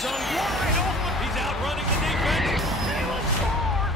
zone, wide open. He's the defense. He will score.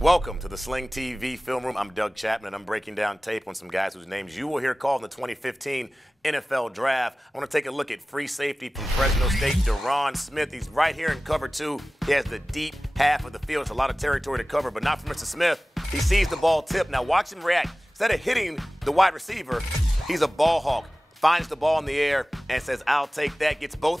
Welcome to the Sling TV Film Room. I'm Doug Chapman, and I'm breaking down tape on some guys whose names you will hear called in the 2015 NFL Draft. I want to take a look at free safety from Fresno State, Derron Smith. He's right here in cover two. He has the deep half of the field. It's a lot of territory to cover, but not for Mr. Smith. He sees the ball tip. Now watch him react. Instead of hitting the wide receiver, he's a ball hawk. Finds the ball in the air and says, I'll take that. Gets both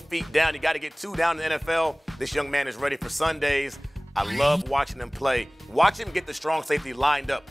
feet down. You got to get two down in the NFL. This young man is ready for Sundays. I love watching him play. Watch him get the strong safety lined up.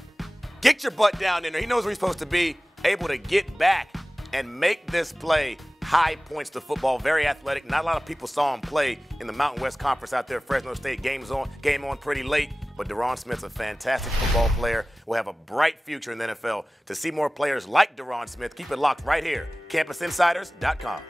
Get your butt down in there. He knows where he's supposed to be, able to get back and make this play high points to football. Very athletic. Not a lot of people saw him play in the Mountain West Conference out there. Fresno State games on, game on pretty late. But Derron Smith's a fantastic football player. Will have a bright future in the NFL. To see more players like Derron Smith, keep it locked right here. CampusInsiders.com.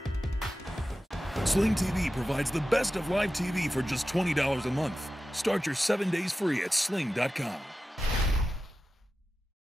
Sling TV provides the best of live TV for just $20 a month. Start your seven days free at sling.com.